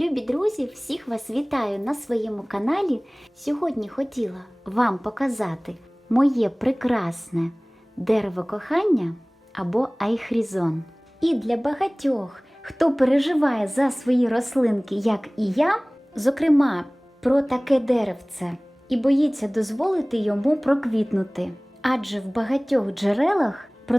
Любі друзі, всіх вас вітаю на своєму каналі. Сьогодні хотіла вам показати моє прекрасне дерево кохання або айхрізон. І для багатьох, хто переживає за свої рослинки, як і я, зокрема про таке деревце, і боїться дозволити йому проквітнути. Адже в багатьох джерелах про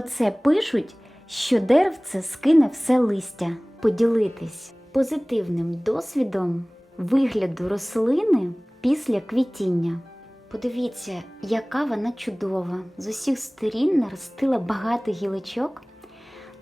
це пишуть, що деревце скине все листя. Поділитись позитивним досвідом вигляду рослини після квітіння. Подивіться, яка вона чудова. З усіх сторін наростила багато гілочок,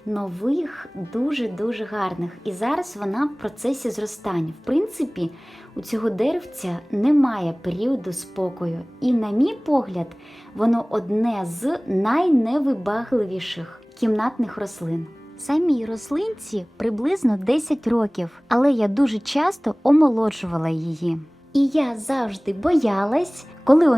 нових, дуже-дуже гарних. І зараз вона в процесі зростання. В принципі, у цього деревця немає періоду спокою. І, на мій погляд, воно одне з найневибагливіших кімнатних рослин. Самій рослинці приблизно 10 років, але я дуже часто омолоджувала її. І я завжди боялась, коли у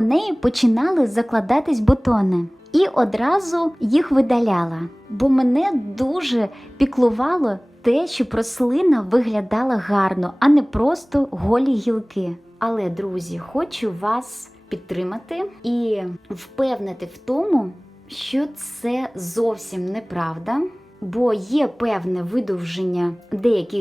неї починали закладатись бутони. І одразу їх видаляла, бо мене дуже піклувало те, щоб рослина виглядала гарно, а не просто голі гілки. Але, друзі, хочу вас підтримати і впевнити в тому, що це зовсім неправда бо є певне видовження деяких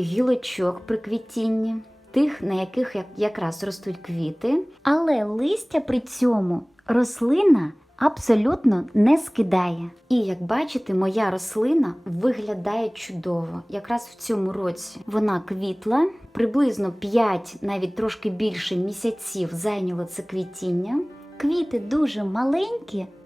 гілочок при квітінні, тих, на яких якраз ростуть квіти, але листя при цьому рослина абсолютно не скидає. І як бачите, моя рослина виглядає чудово. Якраз в цьому році вона квітла, приблизно 5, навіть трошки більше місяців зайняло це квітіння. Квіти дуже маленькі,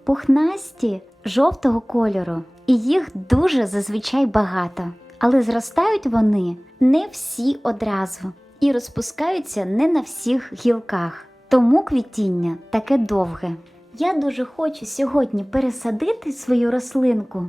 пухнасті, жовтого кольору, і їх дуже зазвичай багато. Але зростають вони не всі одразу і розпускаються не на всіх гілках. Тому квітіння таке довге. Я дуже хочу сьогодні пересадити свою рослинку,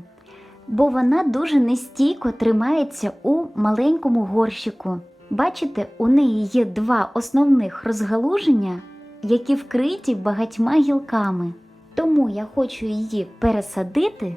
бо вона дуже нестійко тримається у маленькому горщику. Бачите, у неї є два основних розгалуження, які вкриті багатьма гілками. Тому я хочу її пересадити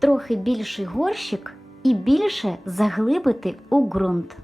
трохи більший горщик і більше заглибити у ґрунт.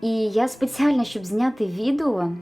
І я спеціально, щоб зняти відео,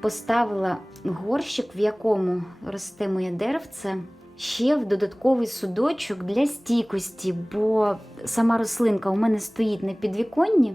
поставила горщик, в якому росте моє деревце, ще в додатковий судочок для стійкості, бо сама рослинка у мене стоїть на підвіконні,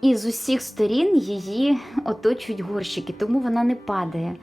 і з усіх сторін її оточують горщики, тому вона не падає.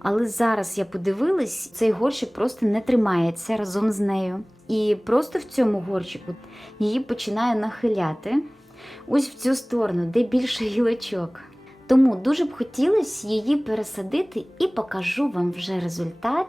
Але зараз я подивилась, цей горщик просто не тримається разом з нею. І просто в цьому горщику її починає нахиляти ось в цю сторону, де більше гілочок. Тому дуже б хотілося її пересадити і покажу вам вже результат.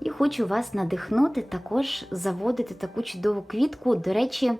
І хочу вас надихнути також заводити таку чудову квітку. До речі,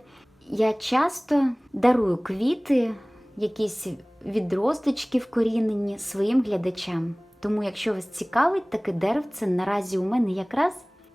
я часто дарую квіти, якісь відросточки вкорінені своїм глядачам. Тому, якщо вас цікавить таке деревце, наразі у мене якраз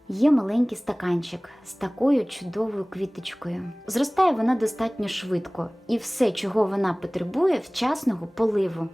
є маленький стаканчик з такою чудовою квіточкою. Зростає вона достатньо швидко, і все, чого вона потребує, вчасного поливу.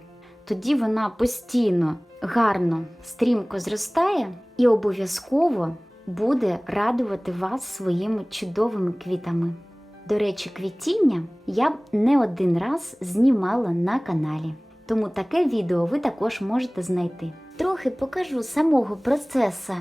Тоді вона постійно, гарно, стрімко зростає і обов'язково буде радувати вас своїми чудовими квітами. До речі, квітіння я б не один раз знімала на каналі. Тому таке відео ви також можете знайти. Трохи покажу самого процесу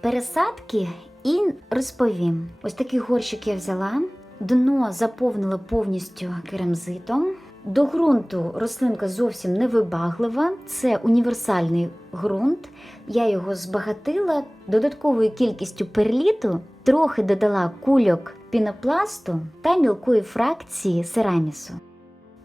пересадки і розповім. Ось такий горщик я взяла, дно заповнила повністю керамзитом. До ґрунту рослинка зовсім не вибаглива, це універсальний ґрунт. Я його збагатила додатковою кількістю перліту, трохи додала кульок пінопласту та мілкої фракції серамісу.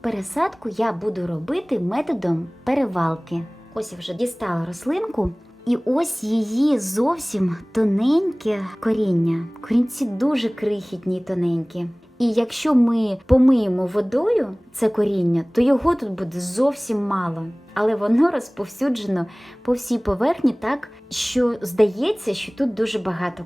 Пересадку я буду робити методом перевалки. Ось я вже дістала рослинку, і ось її зовсім тоненьке коріння. Корінці дуже крихітні й тоненькі. І якщо ми помиємо водою це коріння, то його тут буде зовсім мало. Але воно розповсюджено по всій поверхні так, що здається, що тут дуже багато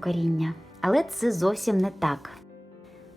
коріння. Але це зовсім не так.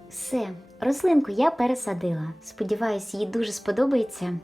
Все, рослинку я пересадила. Сподіваюсь, їй дуже сподобається.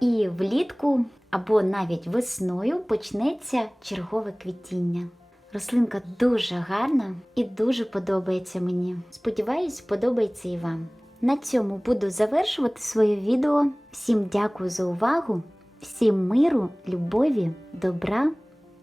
І влітку або навіть весною почнеться чергове квітіння. Рослинка дуже гарна і дуже подобається мені. Сподіваюсь, подобається і вам. На цьому буду завершувати своє відео. Всім дякую за увагу, всім миру, любові, добра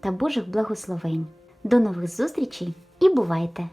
та Божих благословень. До нових зустрічей і бувайте!